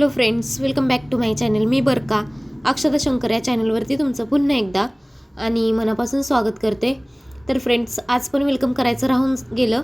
Hello friends welcome back to my channel मी बरका. अक्षता शंकर या चॅनलवरती तुमचं पुन्हा एकदा आणि मनापासून स्वागत करते. तर फ्रेंड्स आज पण वेलकम करायचं राहून गेलं.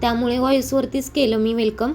त्यामुळे व्हॉईसवरतीच केलं मी वेलकम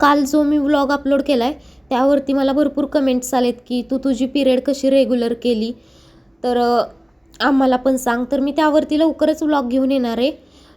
काल जो मी व्लॉग अपलोड केला आहे त्यावरती मला भरपूर कमेंट्स आलेत की तू तुझी पिरियड कशी रेग्युलर केली? तर आम्हाला पण सांग. तर मी त्यावरती लवकरच व्लॉग घेऊन येणार आहे.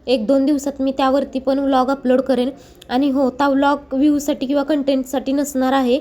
एक दोन दिवसात मी त्यावरती पण व्लॉग अपलोड करेन. आणि हो त्या व्लॉग व्ह्यूसाठी किंवा कंटेंटसाठी नसणार आहे.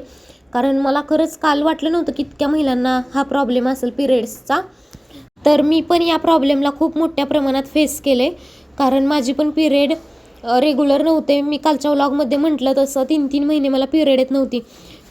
कारण मला खरंच काल वाटलं नव्हतं की इतक्या महिलांना हा प्रॉब्लेम असेल पिरियड्सचा तर मी पण या प्रॉब्लेमला खूप मोठ्या प्रमाणात फेस केले. कारण माझी पण पिरियड रेग्युलर नव्हते. मी कालच्या व्लॉगमध्ये म्हटलं तसं तीन तीन महिने मला पिरियड येत नव्हती.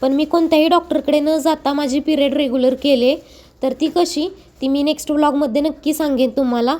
पण मी कोणत्याही डॉक्टरकडे न जाता माझी पिरियड रेग्युलर केले. तर ती कशी? ती मी नेक्स्ट व्लॉगमध्ये नक्की सांगेन तुम्हाला.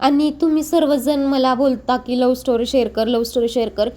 आणि तुम्ही सर्वजण मला बोलता की लव स्टोरी शेअर कर लव स्टोरी शेअर कर.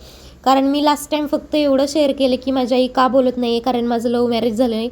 कारण मी लास्ट टाईम फक्त एवढं शेअर केलं की माझी आई का बोलत नाही कारण माझं लव्ह मॅरेज झालं नाही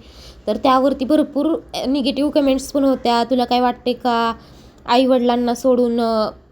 तर त्यावरती भरपूर निगेटिव्ह कमेंट्स पण होत्या. तुला काय वाटते का आईवडिलांना सोडून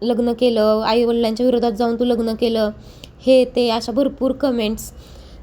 लग्न केलं? आईवडिलांच्या विरोधात जाऊन तू लग्न केलं? हे ते अशा भरपूर कमेंट्स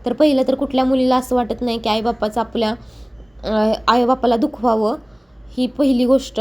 तर पहिलं तर कुठल्या मुलीला असं वाटत नाही की आईबापाचं आपल्या आईबापाला दुखवावं? ही पहिली गोष्ट.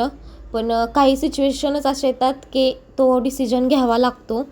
पण काही सिच्युएशनच असे येतात की तो डिसिजन घ्यावा लागतो.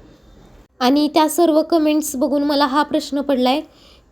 आणि त्या सर्व कमेंट्स बघून मला हा प्रश्न पडला आहे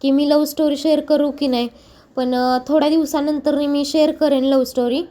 की मी लव्ह स्टोरी शेअर करू की नाही? पण थोड्या दिवसानंतर मी शेअर करेन लव्ह स्टोरी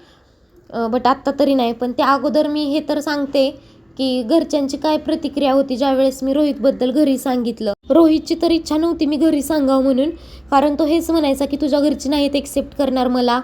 बट आत्ता तरी नाही. पण त्या अगोदर मी हे तर सांगते की घरच्यांची काय प्रतिक्रिया होती ज्यावेळेस मी रोहितबद्दल घरी सांगितलं. रोहितची तर इच्छा नव्हती मी घरी सांगावं म्हणून. कारण तो हेच म्हणायचा की तुझ्या घरची नाहीत एक्सेप्ट करणार मला.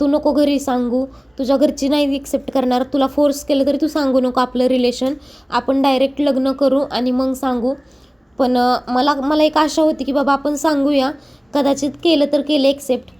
तू नको घरी सांगू. तुझ्या घरची नाही एक्सेप्ट करणार. तुला फोर्स केलं तरी तू सांगू नको आपलं रिलेशन आपण डायरेक्ट लग्न करू आणि मग सांगू. पण मला मला एक आशा होती की बाबा आपण सांगूया. कदाचित केलं तर केलं एक्सेप्ट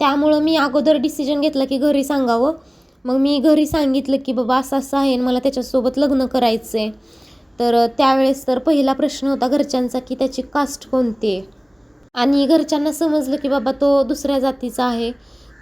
त्यामुळं मी अगोदर डिसिजन घेतला की घरी सांगावं. मग मी घरी सांगितलं की बाबा असं असं आहे आणि मला त्याच्यासोबत लग्न करायचं आहे तर त्यावेळेस तर पहिला प्रश्न होता घरच्यांचा की त्याची कास्ट कोणती आहे? आणि घरच्यांना समजलं की बाबा तो दुसऱ्या जातीचा आहे.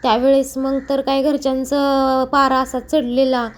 त्यावेळेस मग तर काय घरच्यांचं पारा असा चढलेला.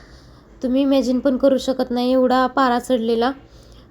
तुम्ही इमॅजिन पण करू शकत नाही एवढा पारा चढलेला.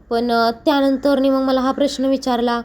पण त्यानंतरनी मग मला हा प्रश्न विचारला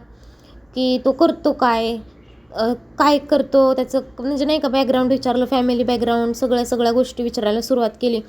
की तो करतो काय? काय करतो? त्याचं म्हणजे नाही का बॅकग्राऊंड विचारलं फॅमिली बॅकग्राऊंड सगळ्या सगळ्या गोष्टी विचारायला सुरुवात केली.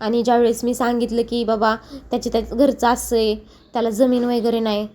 आणि ज्यावेळेस मी सांगितलं की बाबा त्याची त्या घरचं असं आहे त्याला जमीन वगैरे नाही.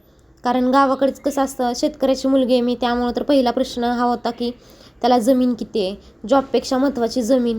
कारण गावाकडेच कसं असतं शेतकऱ्याची मुलगी आहे मी त्यामुळं तर पहिला प्रश्न हा होता की त्याला जमीन किती आहे? जॉबपेक्षा महत्त्वाची जमीन.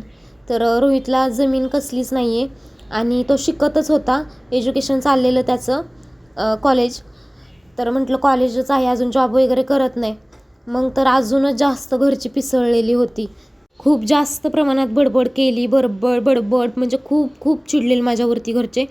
तर रोहितला जमीन कसलीच नाही आहे आणि तो शिकतच होता. एज्युकेशन चाललेलं त्याचं कॉलेज तर म्हटलं कॉलेजच आहे अजून जॉब वगैरे करत नाही. मग तर अजूनच जास्त घरची पिसळलेली होती. खूप जास्त प्रमाणात बडबड केली बडबड बडबड म्हणजे खूप खूप चिडलेले माझ्यावरती घरचे.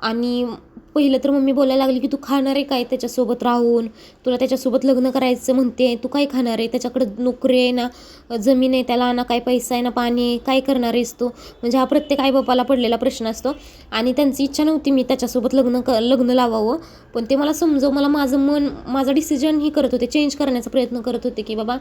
आणि पहिलं तर मम्मी बोलायला लागली की तू खाणार आहे काय त्याच्यासोबत राहून? तुला त्याच्यासोबत लग्न करायचं म्हणते तू काय खाणार आहे? त्याच्याकडं नोकरी आहे ना जमीन आहे त्याला ना काय पैसा आहे ना पाणी आहे काय करणार आहेस तू? म्हणजे हा प्रत्येक आईबापाला पडलेला प्रश्न असतो. आणि त्यांची इच्छा नव्हती मी त्याच्यासोबत लग्न क लग्न लावावं. पण ते मला समजव मला माझं मन माझा डिसिजन ही करत होते चेंज करण्याचा प्रयत्न करत होते की बाबा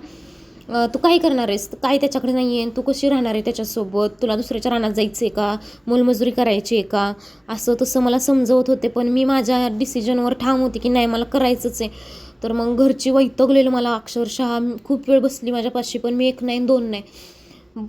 तू काय करणार आहेस? काय त्याच्याकडे नाही आहे. तू कशी राहणार आहे त्याच्यासोबत? तुला दुसऱ्याच्या रानात जायचं आहे का? मोलमजुरी करायची आहे का? असं तसं मला समजवत होते पण मी माझ्या डिसिजनवर ठाम होते की नाही मला करायचंच आहे. तर मग घरची वैतगलेलं मला अक्षरशः. खूप वेळ बसली माझ्यापाशी पण मी एक नाही दोन नाही.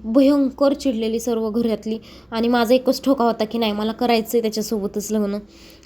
भयंकर चिडलेली सर्व घरातली. आणि माझा एकच ठोका होता की नाही मला करायचं आहे त्याच्यासोबतच लग्न.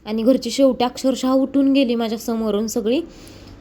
आणि घरची शेवटी अक्षरशः उठून गेली माझ्या समोरून सगळी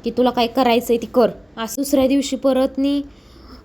की तुला काय करायचं आहे ती कर. असं दुसऱ्या दिवशी परत नी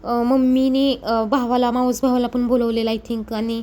मम्मीने भावाला मावस भावाला पण बोलवलेलं आय थिंक आणि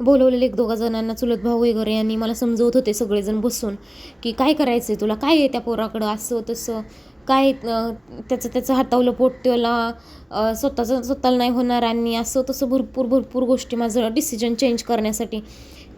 बोलवलेलं एक दोघा जणांना चुलत भाऊ वगैरे आणि मला समजवत होते सगळेजण बसून की काय करायचं आहे तुला? काय आहे त्या पोराकडं? असं तसं. काय त्याचं त्याचं हातावलं पोट त्याला स्वतःचं स्वतःला नाही होणार आणि असं तसं भरपूर भरपूर गोष्टी माझं डिसिजन चेंज करण्यासाठी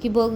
की बघ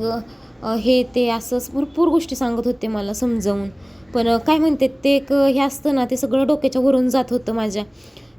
हे ते असंच भरपूर गोष्टी सांगत होते मला समजावून. पण काय म्हणते ते एक हे असतं ना ते सगळं डोक्याच्या वरून जात होतं माझ्या.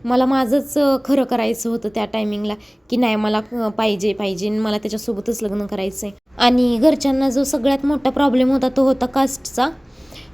मला माझंच खरं करायचं होतं त्या टायमिंगला की नाही मला पाहिजे पाहिजे आणि मला त्याच्यासोबतच लग्न करायचं आहे आणि घरच्यांना जो सगळ्यात मोठा प्रॉब्लेम होता तो होता कास्टचा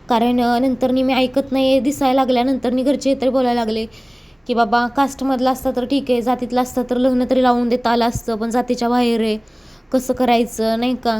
कारण नंतरनी मी ऐकत नाही दिसायला लागल्यानंतरनी घरचे तर बोलायला लागले की बाबा कास्टमधला असता तर ठीक आहे जातीतला असता तर लग्न तरी लावून देता आलं असतं पण जातीच्या बाहेर आहे कसं करायचं नाही का?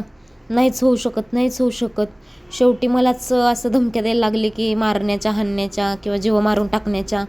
नाहीच होऊ शकत नाहीच होऊ शकत. शेवटी मलाच असं धमक्या द्यायला लागले की मारण्याच्या हाणण्याच्या किंवा जीव मारून टाकण्याच्या.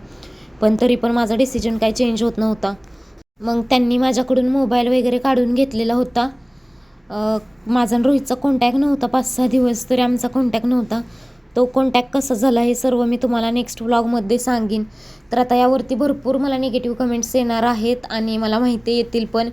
पण तरी पण माझा डिसिजन काही चेंज होत नव्हता. मग त्यांनी माझ्याकडून मोबाईल वगैरे काढून घेतलेला होता. माझा आणि रोहितचा कॉन्टॅक्ट नव्हता. पाच सहा दिवस तरी आमचा कॉन्टॅक्ट नव्हता. तो कॉन्टॅक्ट कसा झाला हे सर्व मी तुम्हाला नेक्स्ट व्लॉगमध्ये सांगेन. तर आता यावरती भरपूर मला निगेटिव्ह कमेंट्स येणार आहेत आणि मला माहिती येतील पण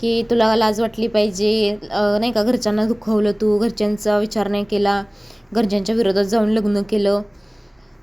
की तुला लाज वाटली पाहिजे. नाही का घरच्यांना दुखवलं तू घरच्यांचा विचार नाही केला घरच्यांच्या विरोधात जाऊन लग्न केलं.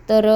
तर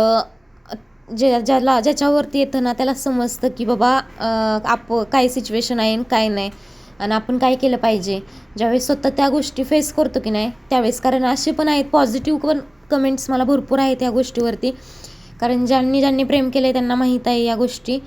जे ज्याला ज्याच्यावरती येतं ना त्याला समजतं की बाबा आप काय सिच्युएशन आहे आणि काय नाही. आणि आपण काय केलं पाहिजे? ज्यावेळेस स्वतः त्या गोष्टी फेस करतो की नाही त्यावेळेस. कारण असे पण आहेत पॉझिटिव्ह पण कमेंट्स मला भरपूर आहेत या गोष्टीवरती. कारण ज्यांनी ज्यांनी प्रेम केलं आहे त्यांना माहीत आहे या गोष्टी.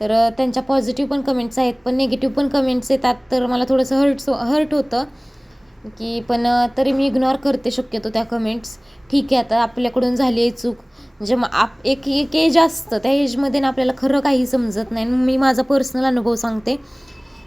तर त्यांच्या पॉझिटिव्ह पण कमेंट्स आहेत पण निगेटिव्ह पण कमेंट्स येतात. तर मला थोडंसं हर्ट हर्ट होतं. की पण तरी मी इग्नोर करते शक्यतो त्या कमेंट्स ठीक आहे आता आपल्याकडून झाली आहे चूक. म्हणजे मग आप एक एक एज असतं. त्या एजमध्ये ना आपल्याला खरं काही समजत नाही. मी माझा पर्सनल अनुभव सांगते.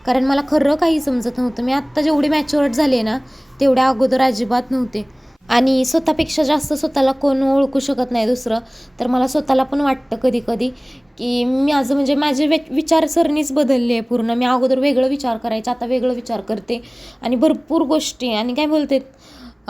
कारण मला खरं काही समजत नव्हतं. मी आत्ता जेवढी मॅच्युअर्ड झाले ना तेवढ्या अगोदर अजिबात नव्हते. आणि स्वतःपेक्षा जास्त स्वतःला कोण ओळखू शकत नाही दुसरं. तर मला स्वतःला पण वाटतं कधी कधी की माझं म्हणजे माझे वे विचारसरणीच बदलली आहे पूर्ण. मी अगोदर वेगळं विचार करायचे आता वेगळं विचार करते. आणि भरपूर गोष्टी आणि काय बोलते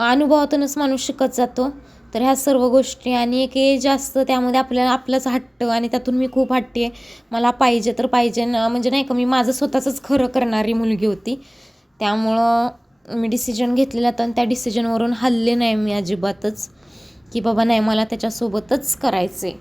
अनुभवातूनच माणूस शिकत जातो. तर ह्या सर्व गोष्टी आणि एक हे जास्त त्यामध्ये आपल्याला आपलंच हट्ट आणि त्यातून मी खूप हट्टी आहे. मला पाहिजे तर पाहिजे ना म्हणजे नाही का मी माझं स्वतःचंच खरं करणारी मुलगी होती. त्यामुळं मी डिसिजन घेतलेला तर त्या डिसिजनवरून हल्ले नाही मी अजिबातच. की बाबा नाही मला त्याच्यासोबतच करायचे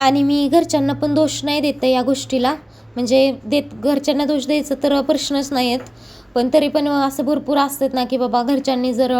आणि मी घरच्यांना पण दोष नाही देते या गोष्टीला. म्हणजे देत घरच्यांना दोष द्यायचं तर प्रश्नच नाही आहेत पण तरी पण असं भरपूर असतात ना की बाबा घरच्यांनी जर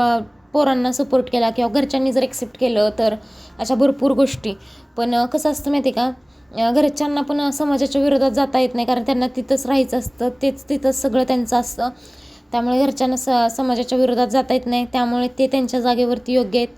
पोरांना सपोर्ट केला किंवा घरच्यांनी जर एक्सेप्ट केलं तर अशा भरपूर गोष्टी. पण कसं असतं माहिती आहे का? घरच्यांना पण समाजाच्या विरोधात जाता येत नाही कारण त्यांना तिथंच राहायचं असतं तेच तिथंच सगळं त्यांचं असतं. त्यामुळे घरच्यांना स समाजाच्या विरोधात जाता येत नाही. त्यामुळे ते त्यांच्या जागेवरती योग्य आहेत.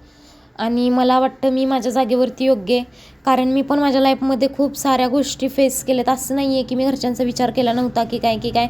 आणि मला वाटतं मी माझ्या जागेवरती योग्य आहे. कारण मी पण माझ्या लाईफमध्ये खूप साऱ्या गोष्टी फेस केल्यात. असं नाही आहे की मी घरच्यांचा विचार केला नव्हता की काय की काय.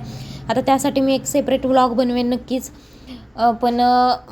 आता त्यासाठी मी एक सेपरेट व्लॉग बनवेन नक्कीच. पण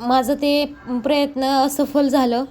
माझं ते प्रयत्न असफल झालं.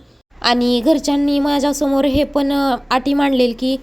आणि घरच्यांनी माझ्यासमोर हे पण अटी मांडलेल की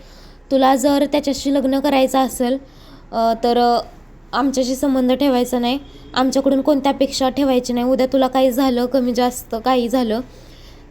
तुला जर त्याच्याशी लग्न करायचं असेल तर आमच्याशी संबंध ठेवायचा नाही. आमच्याकडून कोणत्या अपेक्षा ठेवायची नाही. उद्या तुला काही झालं कमी जास्त काही झालं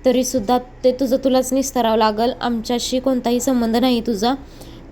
तरीसुद्धा ते तुझं तुलाच निस्तरावं लागेल. आमच्याशी कोणताही संबंध नाही तुझा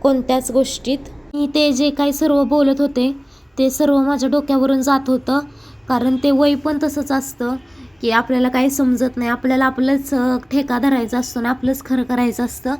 कोणत्याच गोष्टीत. मी ते जे काही सर्व बोलत होते ते सर्व माझ्या डोक्यावरून जात होतं. कारण ते वय पण तसंच असतं की आपल्याला काही समजत नाही. आपल्याला आपलंच ठेका धरायचा असतो ना आपलंच खरं करायचं असतं.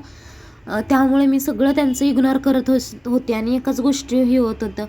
त्यामुळे मी सगळं त्यांचं इग्नोर करत हो होते आणि एकाच गोष्टी हे होत होतं.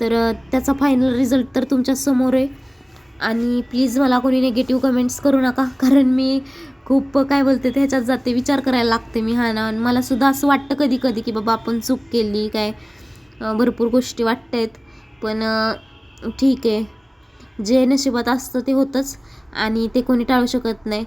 तर त्याचा फायनल रिझल्ट तर तुमच्यासमोर आहे. आणि प्लीज मला कोणी निगेटिव्ह कमेंट्स करू नका. कारण मी खूप काय बोलते त्याच्यात जाते विचार करायला लागते मी हा ना. आणि मला सुद्धा असं वाटतं कधी कधी की बाबा आपण चूक केली काय भरपूर गोष्टी वाटत आहेत पण ठीक आहे. जे नशिबात असतं ते होतंच आणि ते कोणी टाळू शकत नाही.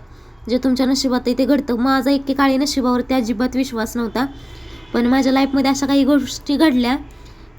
जे तुमच्या नशिबात आहे ते घडतं. माझा एकेकाळी नशिबावरती अजिबात विश्वास नव्हता. पण माझ्या लाईफमध्ये अशा काही गोष्टी घडल्या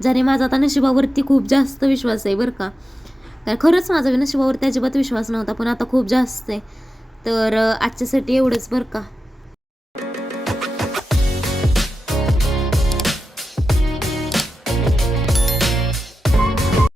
ज्याने माझा आता नशिबावरती खूप जास्त विश्वास आहे बरं का. कारण खरंच माझा नशिबावरती अजिबात विश्वास नव्हता पण आता खूप जास्त आहे. तर आजच्यासाठी एवढंच बरं का.